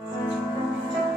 Música